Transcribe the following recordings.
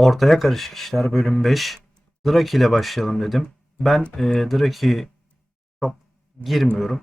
Ortaya Karışık İşler bölüm 5. Draki ile başlayalım dedim. Ben e, Draki çok girmiyorum.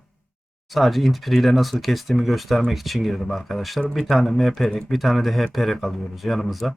Sadece Intpri ile nasıl kestiğimi göstermek için girdim arkadaşlar. Bir tane MPRek, bir tane de HPRek alıyoruz yanımıza.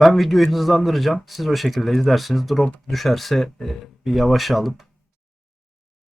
Ben videoyu hızlandıracağım. Siz o şekilde izlersiniz. Drop düşerse e, bir yavaşa alıp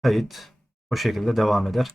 kayıt o şekilde devam eder.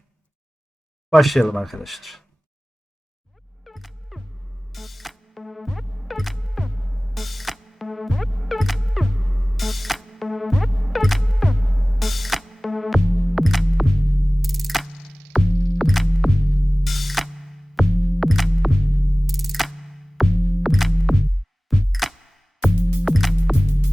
Başlayalım arkadaşlar.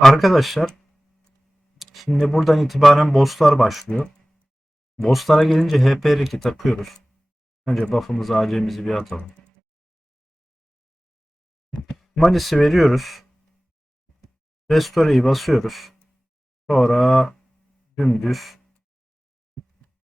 Arkadaşlar şimdi buradan itibaren bosslar başlıyor. Bosslara gelince HP2 takıyoruz. Önce buff'ımızı AC'mizi bir atalım. Manis'i veriyoruz. Restore'yi basıyoruz. Sonra dümdüz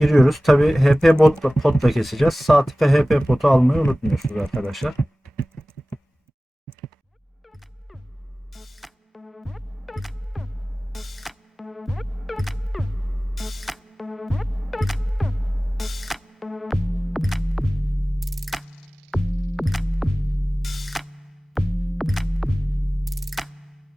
giriyoruz. Tabi HP botla, potla keseceğiz. Sağ tıka HP potu almayı unutmuyorsunuz arkadaşlar.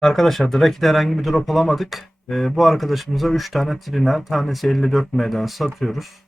Arkadaşlar Draki'de herhangi bir drop alamadık. Ee, bu arkadaşımıza 3 tane Trina, tanesi 54M'den satıyoruz.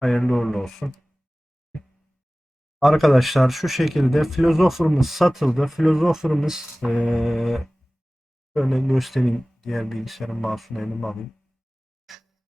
Hayırlı uğurlu olsun. Arkadaşlar şu şekilde Philosopher'ımız satıldı. Philosopher'ımız ee, şöyle göstereyim. Diğer bilgisayarın mouse'unu elime alayım.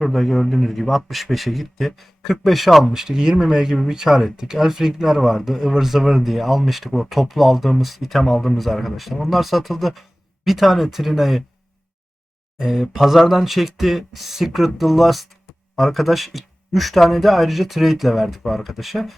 Şurada gördüğünüz gibi 65'e gitti. 45'e almıştık. 20M gibi bir kar ettik. Elfringler vardı. ıvır zıvır diye almıştık. O toplu aldığımız, item aldığımız arkadaşlar. Onlar satıldı. Bir tane Trina'yı e, pazardan çekti. Secret The Last arkadaş 3 tane de ayrıca trade ile verdik bu arkadaşa.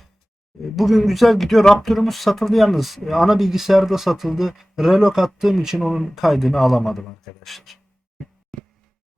E, Bugün güzel gidiyor. Raptor'umuz satıldı yalnız. E, Ana bilgisayarda satıldı. Relok attığım için onun kaydını alamadım arkadaşlar.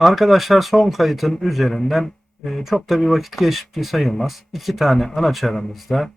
Arkadaşlar son kayıtın üzerinden e, çok da bir vakit geçti sayılmaz. İki tane ana çarımızda,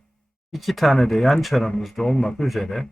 iki tane de yan çarımızda olmak üzere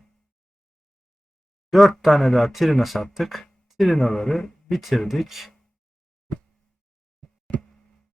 dört tane daha trina sattık. Trinaları bitirdik.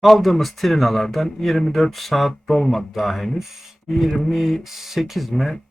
Aldığımız trinalardan 24 saat dolmadı daha henüz. 28 mi?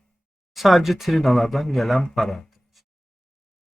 Sadece trinalardan gelen para.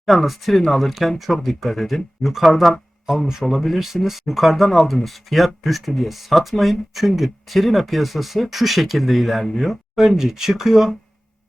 Yalnız trini alırken çok dikkat edin. Yukarıdan almış olabilirsiniz. Yukarıdan aldığınız fiyat düştü diye satmayın. Çünkü trina piyasası şu şekilde ilerliyor. Önce çıkıyor,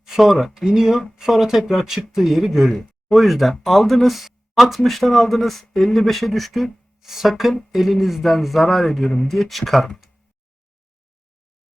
sonra iniyor, sonra tekrar çıktığı yeri görüyor. O yüzden aldınız, 60'tan aldınız, 55'e düştü. Sakın elinizden zarar ediyorum diye çıkarmayın.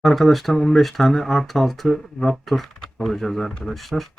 Arkadaşlar 15 tane artı 6 Raptor alacağız arkadaşlar.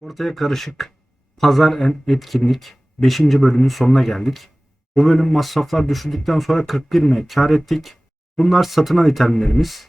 Ortaya karışık pazar en etkinlik 5. bölümün sonuna geldik. Bu bölüm masraflar düşürdükten sonra 41 mi kar ettik. Bunlar satılan itemlerimiz.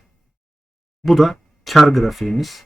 Bu da kar grafiğimiz.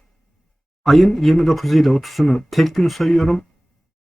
Ayın 29 ile 30'unu tek gün sayıyorum.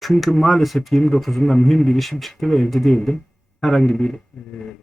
Çünkü maalesef 29'unda mühim bir işim çıktı ve evde değildim. Herhangi bir e,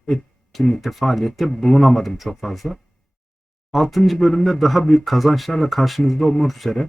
etkinlikte, faaliyette bulunamadım çok fazla. 6. bölümde daha büyük kazançlarla karşınızda olmak üzere.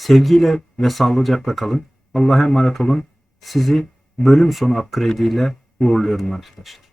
Sevgiyle ve sağlıcakla kalın. Allah'a emanet olun. Sizi bölüm sonu upgrade ile uğurluyorum arkadaşlar.